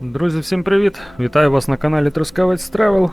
Друзі, всім привіт! Вітаю вас на каналі Трускавець Тревел.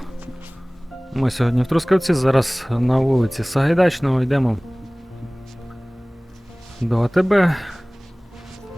Ми сьогодні в Трускавці, зараз на вулиці Сагайдачного йдемо до АТБ.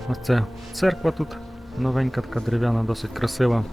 Ось це церква тут новенька, така дерев'яна, досить красива.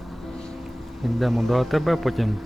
Йдемо до АТБ, потім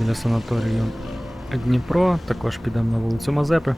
біля санаторію Дніпро, також підемо на вулицю Мазепи.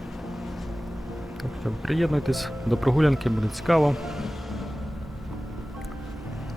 Так що приєднуйтесь до прогулянки, буде цікаво.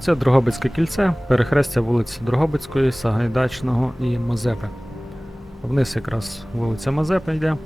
Це Дрогобицьке кільце, перехрестя вулиць Дрогобицької, Сагайдачного і Мазепи. Вниз якраз вулиця Мазепи йде.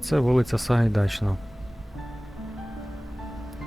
Це вулиця Сагайдачного.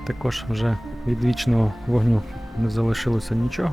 Також вже від вічного вогню не залишилося нічого.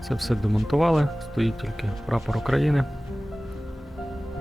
Це все демонтували, стоїть тільки прапор України.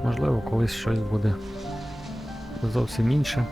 Можливо, колись щось буде зовсім інше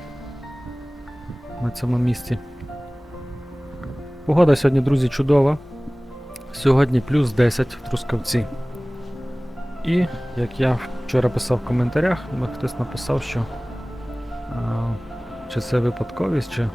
на цьому місці. Погода сьогодні, друзі, чудова. Сьогодні плюс 10 в Трускавці. І, як я вчора писав в коментарях, хтось написав, що а, чи це випадковість, чи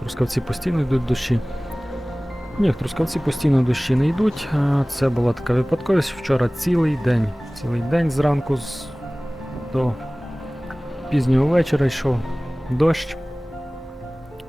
Трускавці постійно йдуть дощі. Ні, Трускавці постійно дощі не йдуть. а, Це була така випадковість. Вчора цілий день. Цілий день зранку з... до пізнього вечора йшов дощ.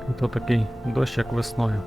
І то такий дощ, як весною.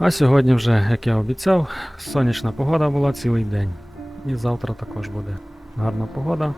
А сьогодні вже, як я обіцяв, сонячна погода була цілий день. І завтра також буде гарна погода.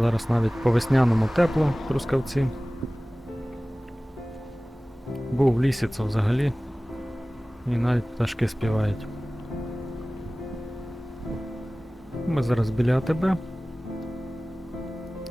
Зараз навіть по весняному тепло в Трускавці. Був в лісі це взагалі. І навіть пташки співають. Ми зараз біля АТБ.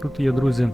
Тут є, друзі,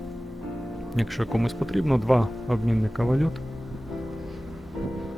якщо комусь потрібно, два обмінника валют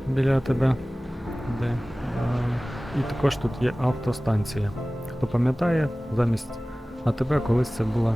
біля тебе, де. е, і також тут є автостанція. Хто пам'ятає, замість АТБ колись це була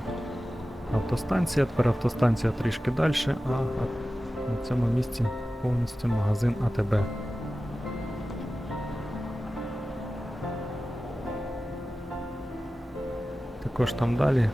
автостанція, тепер автостанція трішки далі, а, на цьому місці повністю магазин АТБ. Також там далі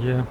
є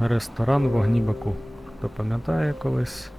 ресторан Вогні Баку. Хто пам'ятає колись,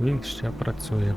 він ще працює.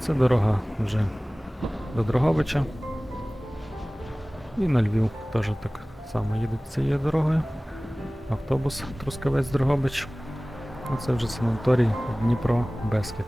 Це дорога вже до Дрогобича. І на Львів теж так само їдуть цією дорогою. Автобус Трускавець Дрогобич. Оце вже санаторій Дніпро Бескет.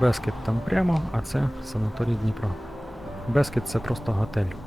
Бескет там прямо, а це санаторій Дніпро. Бескет це просто готель.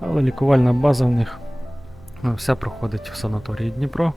Але лікувальна база в них ну, вся проходить в санаторії Дніпро.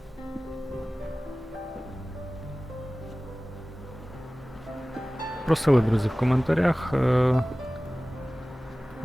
Просили, друзі, в коментарях е-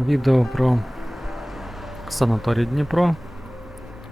відео про санаторій Дніпро.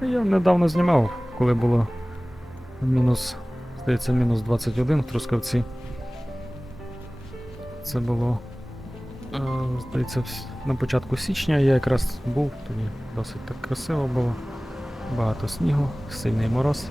Я недавно знімав, коли було мінус, здається, мінус 21 в Трускавці. Це було Здається, на початку січня я якраз був, тоді досить так красиво було. Багато снігу, сильний мороз.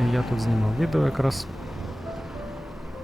І я тут знімав відео якраз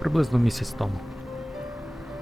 приблизно місяць тому.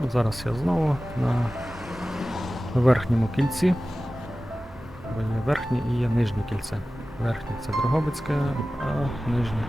Ну, зараз я знову на верхньому кільці. Бо є верхнє і є нижнє кільце. Верхнє це Дрогобицьке, а нижнє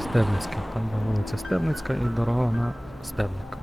Стебницьке. Там вулиця Стебницька і дорога на Стебник.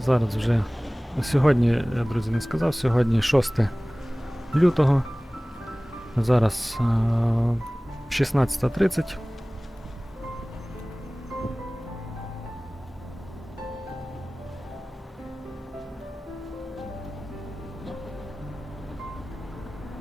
Зараз вже сьогодні, я друзі не сказав, сьогодні 6 лютого. Зараз е, 16.30.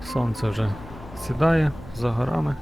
Сонце вже сідає за горами.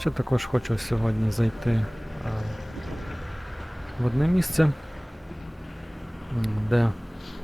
Ще також хочу сьогодні зайти е, в одне місце, де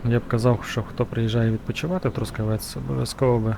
я б казав, що хто приїжджає відпочивати Трускавець, обов'язково би,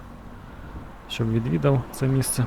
щоб відвідав це місце.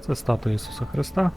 Це статуя Ісуса Христа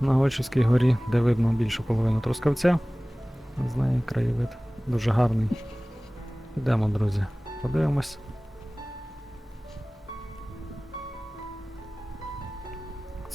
на Гольчівській горі, де видно більшу половину Трускавця. З неї краєвид дуже гарний. Йдемо, друзі, подивимось.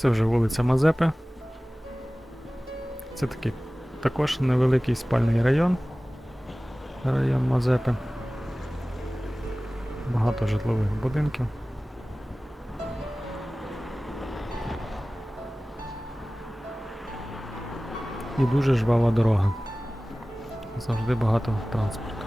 Це вже вулиця Мазепи. Це такий також невеликий спальний район. Район Мазепи. Багато житлових будинків. І дуже жвава дорога. Завжди багато транспорту.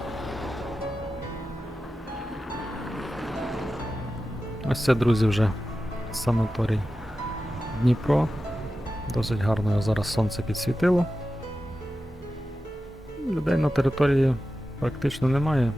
Ось це, друзі, вже санаторій Дніпро. Досить гарно його зараз сонце підсвітило. Людей на території практично немає.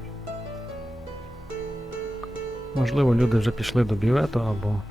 Можливо, люди вже пішли до бювету або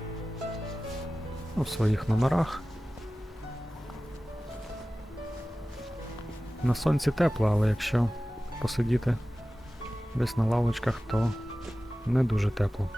ну, в своїх номерах. На сонці тепло, але якщо посидіти десь на лавочках, то не дуже тепло.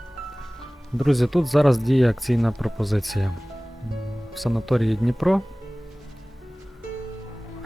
Друзі, тут зараз діє акційна пропозиція. В санаторії Дніпро.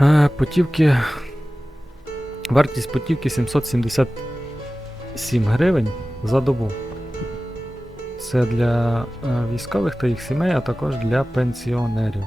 Е, Путівки. Вартість путівки 777 гривень за добу. Це для е, військових та їх сімей, а також для пенсіонерів.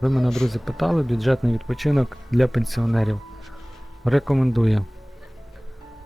Ви мене, друзі, питали, бюджетний відпочинок для пенсіонерів. Рекомендую.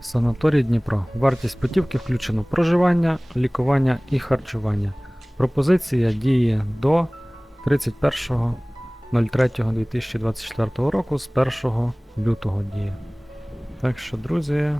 Санаторій Дніпро. Вартість путівки включено проживання, лікування і харчування. Пропозиція діє до 31.03.2024 року з 1 лютого діє. Так що, друзі.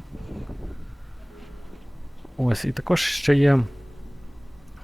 Ось, і також ще є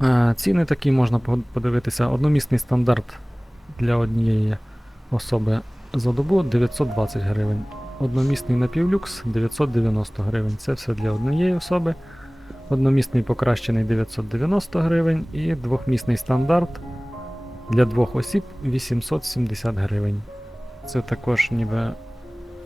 е, ціни такі, можна подивитися. Одномісний стандарт для однієї особи за добу 920 гривень. Одномісний напівлюкс 990 гривень. Це все для однієї особи. Одномісний покращений 990 гривень і двохмісний стандарт для двох осіб 870 гривень. Це також ніби,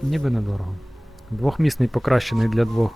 ніби недорого. Двохмісний покращений для двох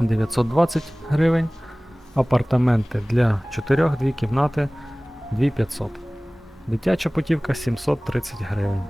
920 гривень. Апартаменти для 4 дві кімнати 2500. Дитяча путівка 730 гривень.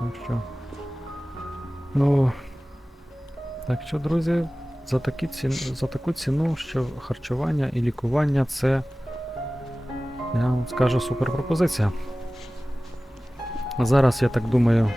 Так що. Ну. Так що, друзі, за, такі ці... за таку ціну, що харчування і лікування це. Я вам скажу супер пропозиція. Зараз, я так думаю,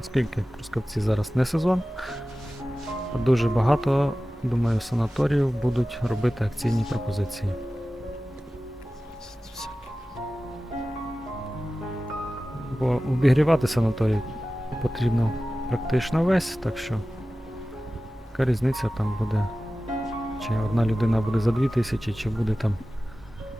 оскільки Трускавці зараз не сезон, дуже багато, думаю, санаторіїв будуть робити акційні пропозиції. Бо обігрівати санаторій потрібно практично весь, так що яка різниця там буде, чи одна людина буде за 2000, чи буде там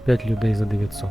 5 людей за 900.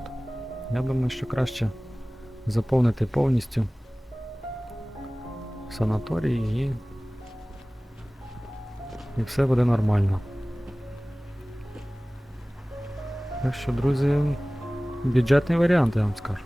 Я думаю, що краще заповнити повністю санаторій і, і все буде нормально. Так що, друзі, бюджетний варіант, я вам скажу.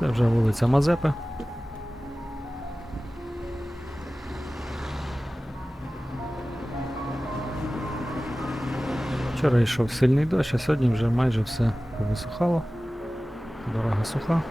Це вже вулиця Мазепи. Вчора йшов сильний дощ, а сьогодні вже майже все висухало. Дорога суха.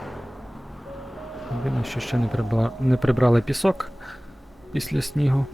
Єдине, що ще не, прибра... не прибрали пісок після снігу.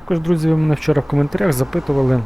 Також, друзі, ви мене вчора в коментарях запитували.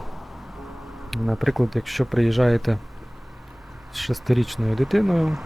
Наприклад, якщо приїжджаєте з шестирічною дитиною,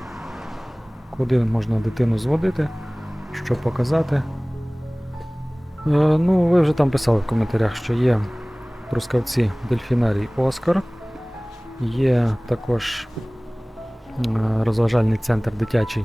куди можна дитину зводити, що показати. Е, ну, ви вже там писали в коментарях, що є Трускавці дельфінарій Оскар, є також е, розважальний центр дитячий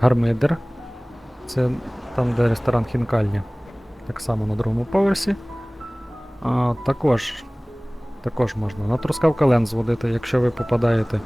Гармидер. Це там, де ресторан Хінкальня, так само на другому поверсі. А, також також можна на Трускавка Ленд зводити, якщо ви попадаєте,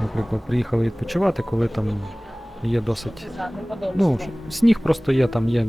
наприклад, приїхали відпочивати, коли там є досить. Ну, сніг просто є, там є.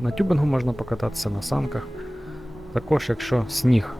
На тюбингу можна покататися, на санках. Також, якщо сніг,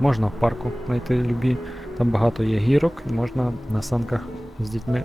можна в парку знайти любі, там багато є гірок, і можна на санках з дітьми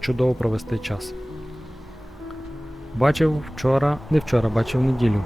чудово провести час. Бачив вчора, не вчора, бачив неділю.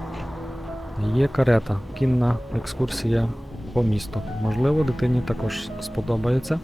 Є карета, кінна екскурсія по місту. Можливо, дитині також сподобається.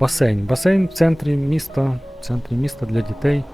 Басейн. Басейн в центрі міста, в центрі міста для дітей.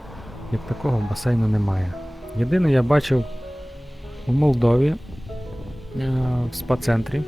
Як такого басейну немає. Єдине, я бачив у Молдові е, в спа-центрі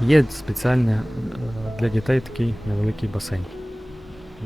є спеціальний е, для дітей такий невеликий басейн.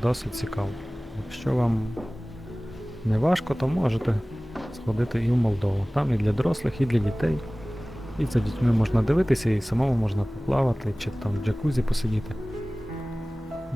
Досить цікаво. Якщо вам не важко, то можете сходити і в Молдову. Там і для дорослих, і для дітей. І за дітьми можна дивитися, і самому можна поплавати, чи там в джакузі посидіти.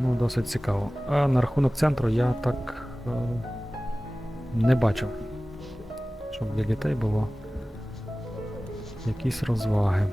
Ну, досить цікаво. А на рахунок центру я так е, не бачив, щоб для дітей було якісь розваги.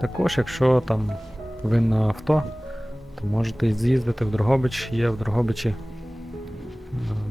Також, якщо там ви авто, то можете з'їздити в Дрогобич. Є в Дрогобичі е,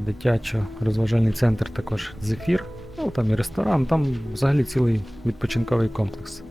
дитячо-розважальний центр також Зефір. Ну, там і ресторан, там взагалі цілий відпочинковий комплекс.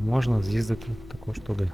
Можна з'їздити також туди.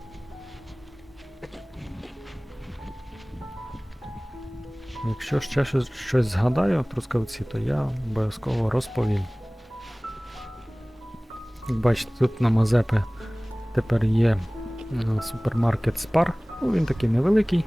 Якщо ще щось, щось згадаю Трускавці, то я обов'язково розповім. Як бачите, тут на Мазепи тепер є е, супермаркет Спар. Ну, він такий невеликий.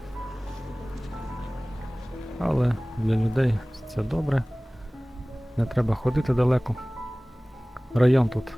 Але для людей це добре. Не треба ходити далеко. Район тут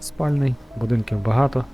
спальний, будинків багато,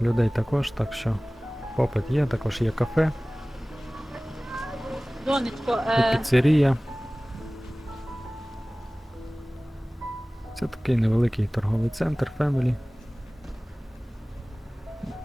людей також, так що попит є, також є кафе, Донечко, і е, піцерія. Це такий невеликий торговий центр Family.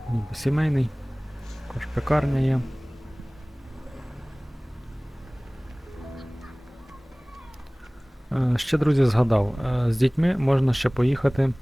Ніби сімейний. Також пекарня є. Ще, друзі, згадав, е, з дітьми можна ще поїхати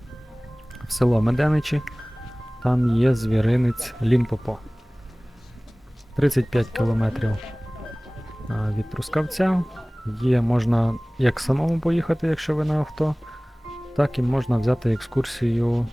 в село Меденичі. Там є звіринець Лімпопо. 35 кілометрів е, від Трускавця. Є можна як самому поїхати, якщо ви на авто, так і можна взяти екскурсію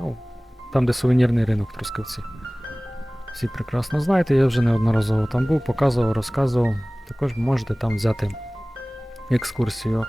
ну, там, де сувенірний ринок Трускавці. Всі прекрасно знаєте, я вже неодноразово там був, показував, розказував. Також можете там взяти екскурсію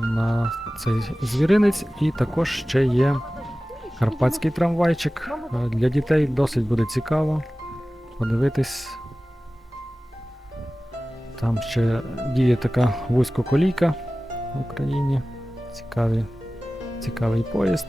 на цей звіринець, і також ще є карпатський трамвайчик. Для дітей досить буде цікаво подивитись. Там ще діє така вузькоколійка в Україні. Цікаві, цікавий поїзд.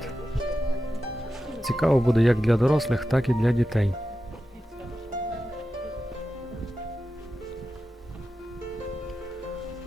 Цікаво буде як для дорослих, так і для дітей.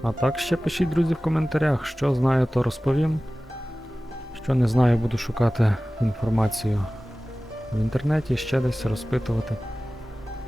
А так ще пишіть, друзі, в коментарях, що знаю, то розповім. Що не знаю, буду шукати інформацію в інтернеті, ще десь розпитувати.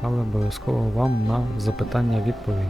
Але обов'язково вам на запитання відповім.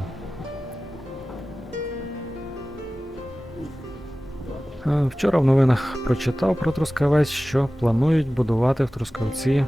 Е, Вчора в новинах прочитав про Трускавець, що планують будувати в Трускавці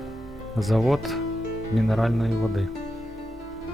завод мінеральної води,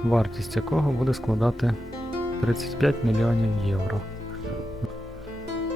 вартість якого буде складати 35 мільйонів євро.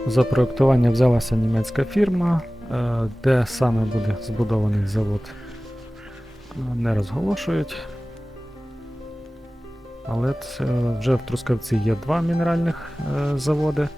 За проєктування взялася німецька фірма, е, де саме буде збудований завод, е, не розголошують. Але це вже в Трускавці є два мінеральних е, заводи.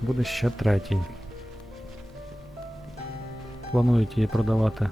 Буде ще третій. Планують її продавати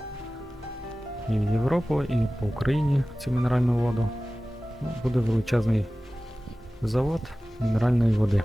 і в Європу, і по Україні цю мінеральну воду. Ну, буде величезний завод мінеральної води.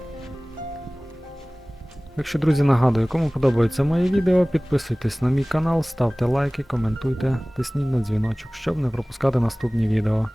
Якщо, друзі, нагадую, кому подобається моє відео, підписуйтесь на мій канал, ставте лайки, коментуйте, тисніть на дзвіночок, щоб не пропускати наступні відео.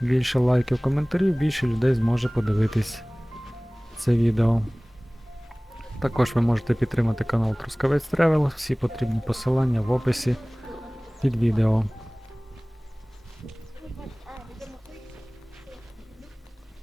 Більше лайків, коментарів, більше людей зможе подивитись це відео. Також ви можете підтримати канал Трускавець Тревел, всі потрібні посилання в описі під відео.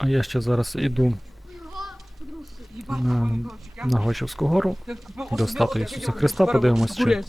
А я ще зараз іду на, на Гочівську гору до статуї Ісуса Христа, подивимось, чи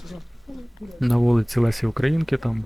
на вулиці Лесі Українки там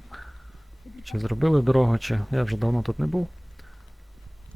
чи зробили дорогу, чи я вже давно тут не був.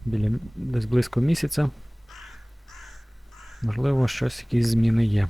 Біля десь близько місяця. Можливо, щось, якісь зміни є.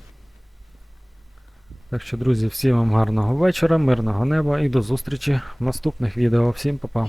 Так що, друзі, всім вам гарного вечора, мирного неба і до зустрічі в наступних відео. Всім па-па.